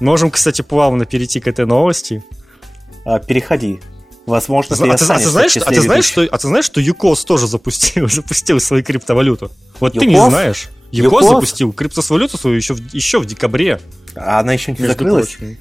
Можем, кстати, плавно перейти к этой новости. А, переходи. Возможно, ты а, ты, а ты останешься знаешь, а ты знаешь, что, а ты знаешь, что ЮКОС тоже запустил, запустил свою криптовалюту? Вот ты не ЮКОС? знаешь. ЮКОС, ЮКОС? запустил криптовалюту свою еще в, еще в декабре. А она еще не закрылась? прочим.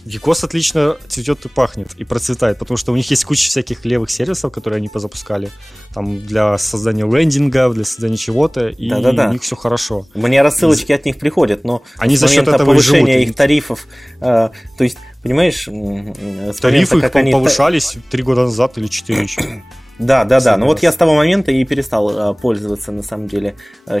ЮКОС отлично цветет и пахнет, и процветает, потому что у них есть куча всяких левых сервисов, которые они позапускали. Там для создания лендингов, для создания чего-то, и Да-да-да. у них все хорошо. Мне рассылочки от них приходят, но Они с за счет этого и повышения живут. их тарифов, э, то есть, понимаешь, с Тарифы момента, как они... повышались три года назад или четыре еще. Да, да, да. Самый Ну вот я с того момента и перестал э, пользоваться на самом деле э,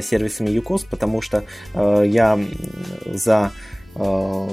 сервисами ЮКОС, потому что э, я за э,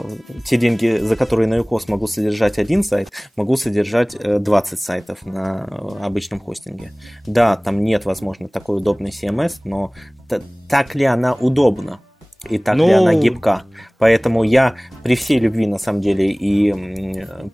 те деньги, за которые на ЮКОС могу содержать один сайт, могу содержать э, 20 сайтов на обычном хостинге. Да, там нет, возможно, такой удобной CMS, но т- так ли она удобна? И так ли Ну, она гибка? Поэтому я при всей любви, на самом деле, и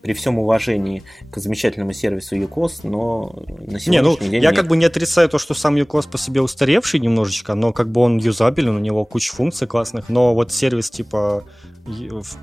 при всем уважении к замечательному сервису ЮКОС, но на сегодняшний Не, ну день я нет. как бы не отрицаю то, что сам ЮКОС по себе устаревший немножечко, но как бы он юзабелен, у него куча функций классных, но вот сервис типа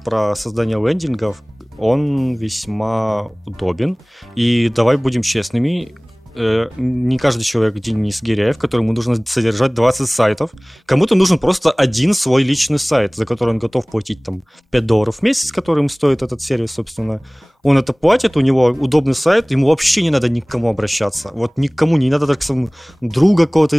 про создание лендингов, он весьма удобен. И давай будем честными, э, не каждый человек Денис Гиряев, которому нужно содержать 20 сайтов. Кому-то нужен просто один свой личный сайт, за который он готов платить там 5 долларов в месяц, которым стоит этот сервис, собственно. Он это платит, у него удобный сайт, ему вообще не надо ни к кому обращаться. Вот никому не надо так своему друга кого-то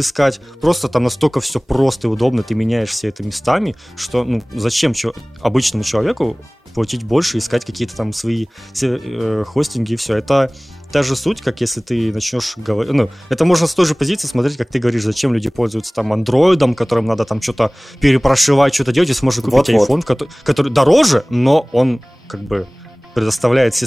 искать. Просто там настолько все просто и удобно, ты меняешь все это местами, что ну, зачем чё- обычному человеку платить больше, искать какие-то там свои э, хостинги и все. Это та же суть, как если ты начнешь говорить... Ну, это можно с той же позиции смотреть, как ты говоришь, зачем люди пользуются там андроидом, которым надо там что-то перепрошивать, что-то делать, если можно купить Вот-вот. iPhone, который, который дороже, но он как бы предоставляет все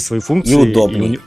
свои функции. И не-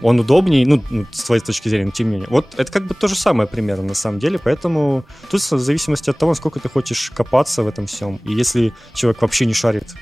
он удобнее, ну, ну, с твоей точки зрения, но тем не менее. Вот это как бы то же самое примерно на самом деле, поэтому тут в зависимости от того, насколько ты хочешь копаться в этом всем. И если человек вообще не шарит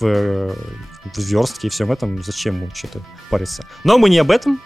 в, э, в верстке и всем этом, зачем ему что-то париться? Но мы не об этом,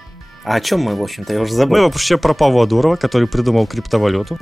А о чем мы, в общем-то, я уже забыл. мы вообще про Павла Дурова, который придумал криптовалюту.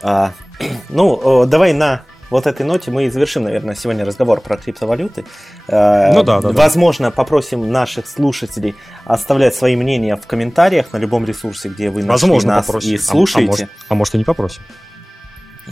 А, ну, давай на вот этой ноте мы и завершим, наверное, сегодня разговор про криптовалюты. Э, Ну да, да, да. Возможно, попросим наших слушателей оставлять свои мнения в комментариях на любом ресурсе, где вы нашли Возможно, нас попросим. и А- А, слушаете. может, а может и не попросим.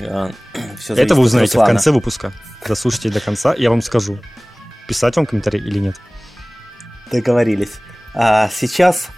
Э, всё Это вы узнаете в конце выпуска. Дослушайте до конца, я вам скажу, писать вам комментарий или нет. Договорились. А сейчас...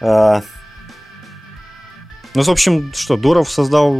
э, Ну, в общем, что, Дуров создал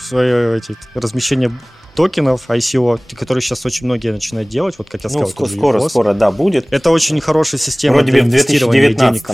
свое эти, размещение токенов ICO, которые сейчас очень многие начинают делать, вот как я ну, сказал. Ну, скоро, скоро, скоро, да, будет. Это очень хорошая система Вроде для инвестирования денег.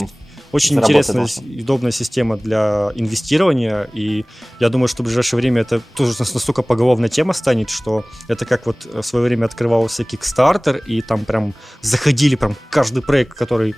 Очень интересная и удобная система для инвестирования, и я думаю, что в ближайшее время это тоже настолько поголовная тема станет, что это как вот в свое время открывался Kickstarter, и там прям заходили прям каждый проект, который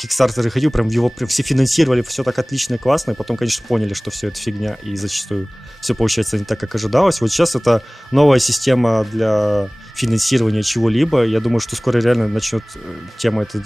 Kickstarter ходил, прям его прям все финансировали, все так отлично и классно, и потом, конечно, поняли, что все это фигня, и зачастую все получается не так, как ожидалось. Вот сейчас это новая система для финансирования чего-либо. Я думаю, что скоро реально начнет э, тема эта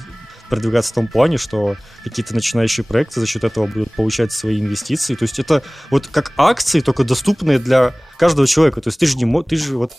продвигаться в том плане, что какие-то начинающие проекты за счет этого будут получать свои инвестиции. То есть это вот как акции, только доступные для каждого человека. То есть ты же не ты же вот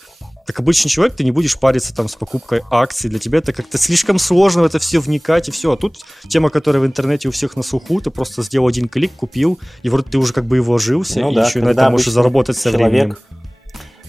как обычный человек, ты не будешь париться там с покупкой акций. Для тебя это как-то слишком сложно в это все вникать и все. А тут тема, которая в интернете у всех на слуху, ты просто сделал один клик, купил, и вроде ты уже как бы и вложился, ну, и да, еще на этом можешь заработать со человек... временем.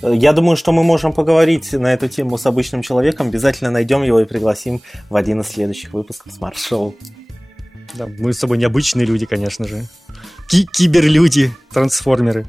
Э, я думаю, что мы можем поговорить на эту тему с обычным человеком. Обязательно найдем его и пригласим в один из следующих выпусков Smart Show. Да, мы с тобой необычные люди, конечно же. Ки киберлюди, трансформеры.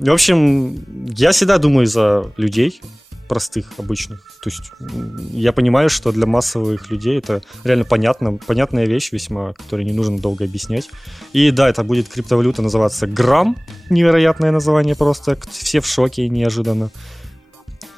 В общем, я всегда думаю за людей, простых, обычных. То есть я понимаю, что для массовых людей это реально понятно, понятная вещь весьма, которую не нужно долго объяснять. И да, это будет криптовалюта называться Грамм, невероятное название просто, все в шоке неожиданно.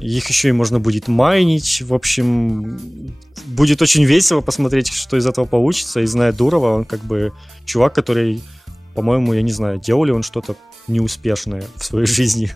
Их еще и можно будет майнить. В общем, будет очень весело посмотреть, что из этого получится. И зная Дурова, он как бы чувак, который, по-моему, я не знаю, делал ли он что-то неуспешное в своей жизни.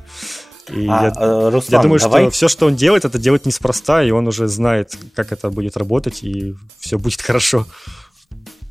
И а, я, э, Руслан, я думаю, давай... что все, что он делает, это делает неспроста, и он уже знает, как это будет работать, и все будет хорошо.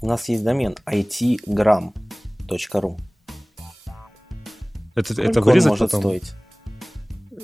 У нас есть домен itgram.ru. Это, это вырезать может потом? стоить?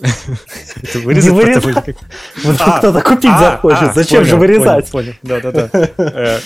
Это вырезать? А, кто-то купить а, захочет, а, зачем же вырезать? Понял, да-да-да. Э,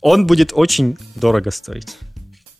он будет очень дорого стоить.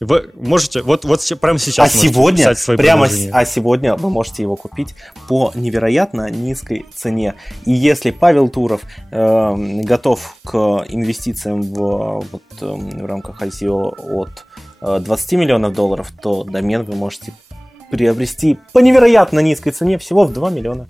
Вы можете, вот, вот прямо сейчас а сегодня, свои прямо, а сегодня вы можете его купить по невероятно низкой цене. И если Павел Туров э, готов к инвестициям в, вот, э, в рамках ICO от э, 20 миллионов долларов, то домен вы можете приобрести по невероятно низкой цене всего в 2 миллиона.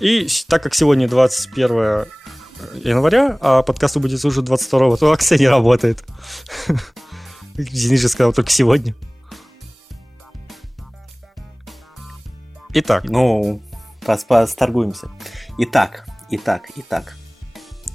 И так как сегодня 21 января, а подкаст будет уже 22, то акция не работает. Денис же сказал только сегодня. Итак. Ну, посторгуемся. Итак, итак, итак.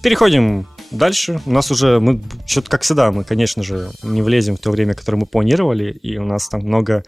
Переходим дальше. У нас уже, мы, что-то как всегда, мы, конечно же, не влезем в то время, которое мы планировали, и у нас там много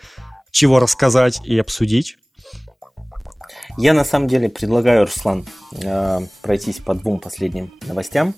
чего рассказать и обсудить. Я на самом деле предлагаю, Руслан, э, пройтись по двум последним новостям.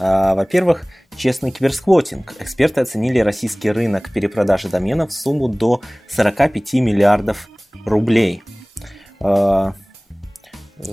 А, во-первых, честный киберсквотинг. Эксперты оценили российский рынок перепродажи доменов в сумму до 45 миллиардов рублей. А,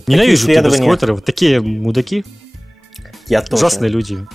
Ненавижу киберсквотеров. Такие мудаки. Я тоже. Ужасные люди.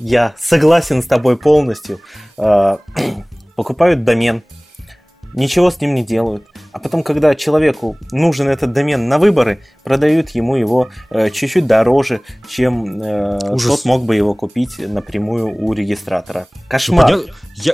Я согласен с тобой полностью. А, покупают домен, ничего с ним не делают. А потом, когда человеку нужен этот домен на выборы, продают ему его э, чуть-чуть дороже, чем э, тот мог бы его купить напрямую у регистратора. Кошмар. Ну, я,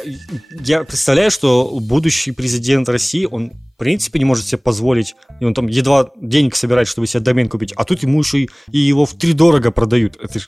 я представляю, что будущий президент России, он принципе не может себе позволить, и он там едва денег собирает, чтобы себе домен купить, а тут ему еще и, и его в три дорого продают. Это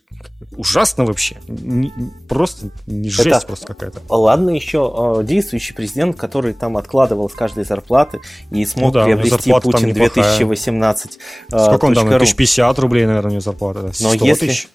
ужасно вообще. Не, просто не жесть Это, просто какая-то. Ладно еще э, действующий президент, который там откладывал с каждой зарплаты и смог ну да, приобрести Путин 2018. Э, Сколько он там? 1050 рублей, наверное, у него зарплата. Но если, тысяч?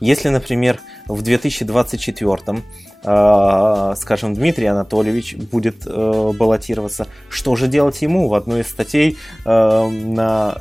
если, например, в 2024 Э, скажем, Дмитрий Анатольевич будет э, баллотироваться, что же делать ему? В одной из статей э, на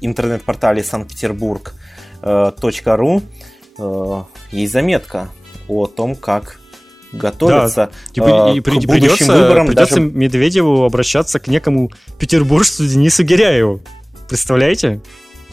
интернет-портале Санкт-Петербург.ру есть заметка о том, как готовиться да. э, и, к придется, выборам. Придется даже... Медведеву обращаться к некому петербуржцу Денису Гиряеву. Представляете?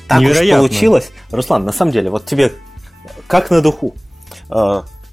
Так Невероятно. уж получилось. Руслан, на самом деле, вот тебе как на духу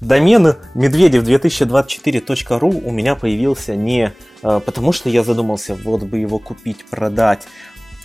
домен медведев2024.ру у меня появился не э, потому, что я задумался, вот бы его купить, продать.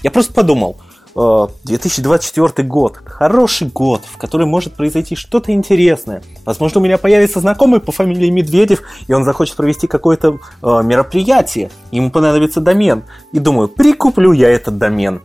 Я просто подумал, 2024 э, год. Хороший год, в который может произойти что-то интересное. Возможно, у меня появится знакомый по фамилии Медведев, и он захочет провести какое-то э, мероприятие. Ему понадобится домен. И думаю, прикуплю я этот домен.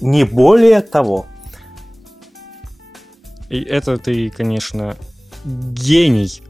Не более того. И это ты, конечно, гений,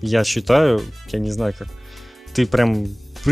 я считаю. Я не знаю, как. Ты прям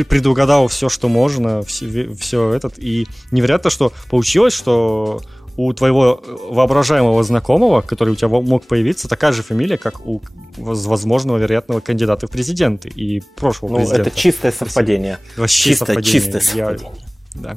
предугадал все, что можно, все, все этот. И невероятно, что получилось, что у твоего воображаемого знакомого, который у тебя мог появиться, такая же фамилия, как у возможного вероятного кандидата в президенты и прошлого ну, президента. Это чистое совпадение. Вообще Чисто, совпадение. Чистое совпадение. Я... Да.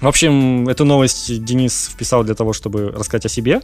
В общем, эту новость Денис вписал для того, чтобы рассказать о себе.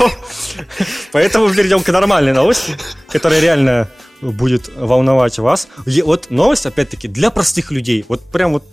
Поэтому перейдем к нормальной новости, которая реально будет волновать вас. Вот новость, опять-таки, для простых людей. Вот прям вот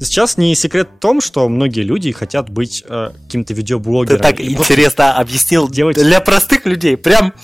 Сейчас не секрет в том, что многие люди хотят быть э, каким-то видеоблогером. Ты так интересно объяснил делать... для простых людей. Прям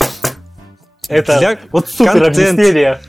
это для вот супер контент. объяснение.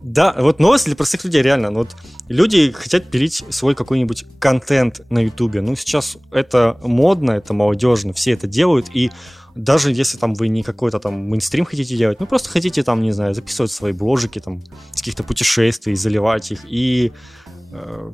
Да, вот новость для простых людей, реально. Ну, вот люди хотят пилить свой какой-нибудь контент на Ютубе. Ну, сейчас это модно, это молодежно, все это делают, и даже если там вы не какой-то там мейнстрим хотите делать, ну просто хотите там, не знаю, записывать свои бложики там с каких-то путешествий, заливать их. И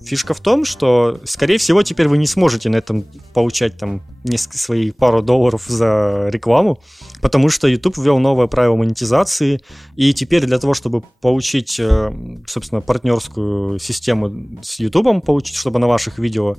фишка в том, что, скорее всего, теперь вы не сможете на этом получать там несколько свои пару долларов за рекламу, потому что YouTube ввел новое правило монетизации, и теперь для того, чтобы получить, э, собственно, партнерскую систему с YouTube, получить, чтобы на ваших видео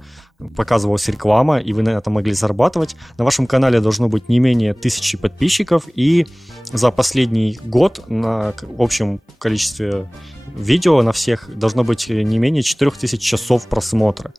показывалась реклама, и вы на этом могли зарабатывать, на вашем канале должно быть не менее тысячи подписчиков, и за последний год на общем количестве видео на всех должно быть не менее 4000 часов просмотра.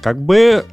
Как бы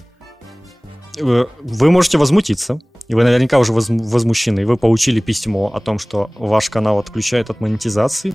э, вы можете возмутиться, и вы наверняка уже возмущены, вы получили письмо о том, что ваш канал отключает от монетизации,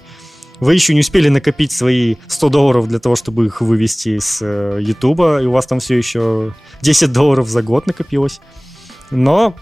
вы еще не успели накопить свои 100 долларов для того, чтобы их вывести с э, Ютуба, и у вас там все еще 10 долларов за год накопилось. Но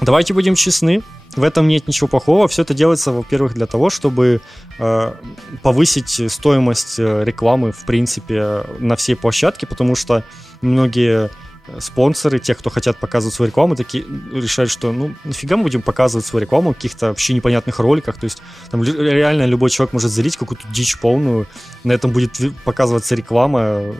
давайте будем честны, в этом нет ничего плохого. Все это делается, во-первых, для того, чтобы э, повысить стоимость э, рекламы, в принципе, на всей площадке, потому что многие спонсоры, те, кто хотят показывать свою рекламу, такие решают, что ну нафига мы будем показывать свою рекламу в каких-то вообще непонятных роликах. То есть там реально любой человек может залить какую-то дичь полную, на этом будет показываться реклама,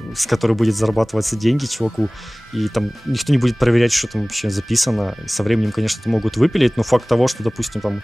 с которой будет зарабатываться деньги чуваку, и там никто не будет проверять, что там вообще записано. Со временем, конечно, это могут выпилить, но факт того, что, допустим, там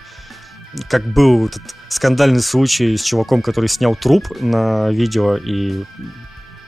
как был этот скандальный случай с чуваком, который снял труп на видео и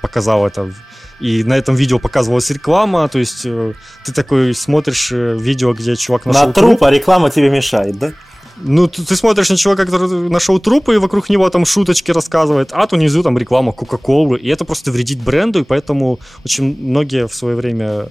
показал это и на этом видео показывалась реклама, то есть э, ты такой смотришь э, видео, где чувак нашел На труп, труп, а реклама тебе мешает, да? Ну, ты, ты смотришь на чувака, который нашел труп, и вокруг него там шуточки рассказывает, а то внизу там реклама Кока-Колы, и это просто вредит бренду, и поэтому очень многие в свое время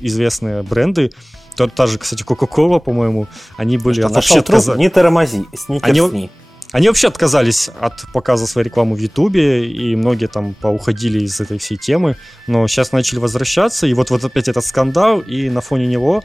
известные бренды, та, та же, кстати, Кока-Кола, по-моему, они были... Что, вообще труп, отказали... не тормози, сникерсни. Они, они вообще отказались от показа своей рекламы в Ютубе, и многие там поуходили из этой всей темы, но сейчас начали возвращаться, и вот, вот опять этот скандал, и на фоне него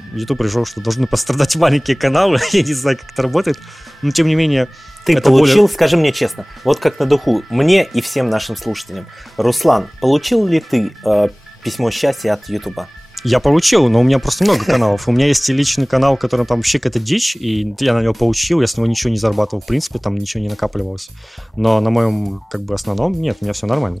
YouTube э, решил, что должны пострадать маленькие каналы, я не знаю, как это работает, но тем не менее... Ты получил, более... скажи мне честно, вот как на духу, мне и всем нашим слушателям, Руслан, получил ли ты э, письмо счастья от Ютуба? Я получил, но у меня просто много каналов. У меня есть личный канал, который там вообще какая-то дичь, и я на него получил, я с него ничего не зарабатывал, в принципе, там ничего не накапливалось. Но на моем, как бы, основном, нет, у меня все нормально.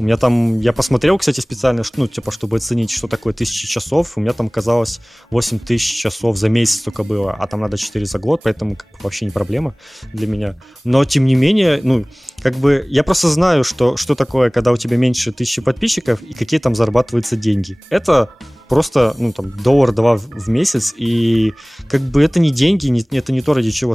У меня там, я посмотрел, кстати, специально, ну, типа, чтобы оценить, что такое тысячи часов, у меня там казалось 8 тысяч часов за месяц только было, а там надо 4 за год, поэтому как бы, вообще не проблема для меня. Но, тем не менее, ну, как бы, я просто знаю, что, что такое, когда у тебя меньше тысячи подписчиков и какие там зарабатываются деньги. Это просто, ну, там, доллар-два в месяц, и как бы это не деньги, не, это не то, ради чего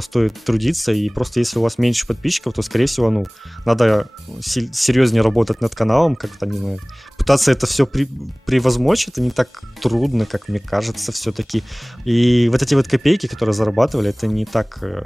стоит трудиться, и просто если у вас меньше подписчиков, то, скорее всего, ну, надо серьезнее работать над каналом, как-то, не знаю, пытаться это все при, превозмочь, это не так трудно, как мне кажется, все-таки. И вот эти вот копейки, которые зарабатывали, это не так э,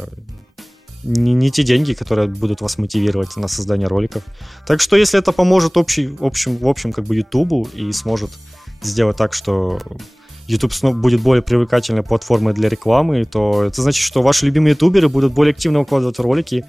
не, не те деньги, которые будут вас мотивировать на создание роликов. Так что если это поможет общий, общем, в общем, как бы Ютубу и сможет сделать так, что YouTube снова будет более привлекательной платформой для рекламы, то это значит, что ваши любимые ютуберы будут более активно выкладывать ролики,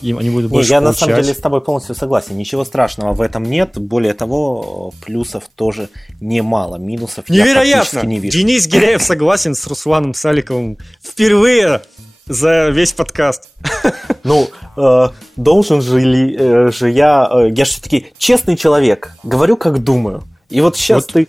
и они будут больше Не, я получать. на самом деле с тобой полностью согласен. Ничего страшного в этом нет. Более того, плюсов тоже немало. Минусов я Невероятно! практически не вижу. Денис Гиряев согласен с Русланом Саликовым впервые за весь подкаст. Ну, э, должен же ли э, же я... э, я же все-таки честный человек. Говорю, как думаю. И вот сейчас Вот. ты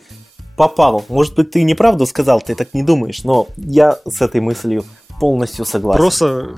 попал. Может быть, ты неправду сказал, ты так не думаешь, но я с этой мыслью полностью согласен. Просто,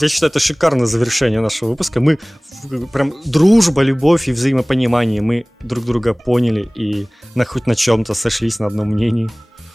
я считаю, это шикарное завершение нашего выпуска. Мы в- прям дружба, любовь и взаимопонимание. Мы друг друга поняли и на хоть на чем-то сошлись на одном мнении.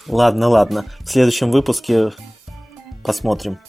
Ладно, ладно. В следующем выпуске посмотрим,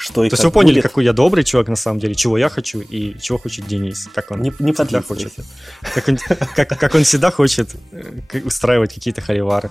что и То есть вы поняли, будет. какой я добрый человек на самом деле, чего я хочу и чего хочет Денис. Как он Не, не всегда хочет. Как он, как, как он всегда хочет э, устраивать какие-то холивары.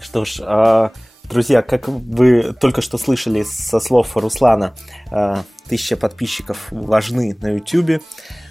Что ж, а, друзья, как вы только что слышали со слов Руслана, а, тысяча подписчиков важны на YouTube,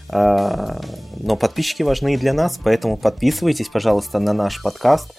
а, но подписчики важны и для нас, поэтому подписывайтесь, пожалуйста, на наш подкаст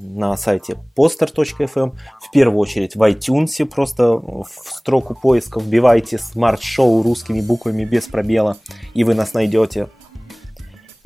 на сайте poster.fm, в первую очередь в iTunes, просто в строку поиска вбивайте Show русскими буквами без пробела, и вы нас найдете.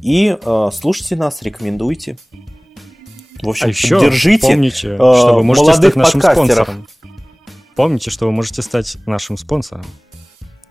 И а, слушайте нас, рекомендуйте. В общем, А еще держите. помните, э, что вы можете молодых стать нашим подкастеров. спонсором. Помните, что вы можете стать нашим спонсором.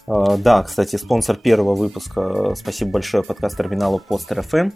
А, Да, кстати, спонсор первого выпуска, э, спасибо большое подкаст-терминалу Poster FM.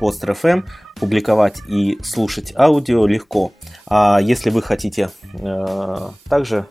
Poster FM публиковать и слушать аудио легко. А если вы хотите э, также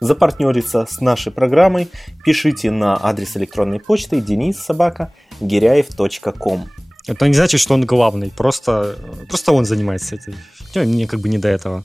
запартнериться с нашей программой, пишите на адрес электронной почты гиряев.ком. Это не значит, что он главный, просто, просто он занимается фигней, мне как бы не до этого.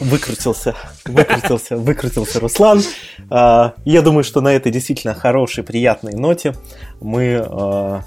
Выкрутился, выкрутился, выкрутился Руслан. А, Я думаю, что на этой действительно хорошей, приятной ноте мы а,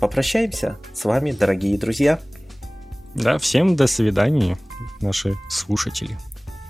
попрощаемся с вами, дорогие друзья. Да, всем до свидания, наши слушатели.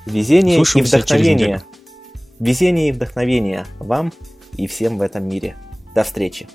Везение и Услышимся через вдохновение. Везение и вдохновение вам и всем в этом мире. До встречи.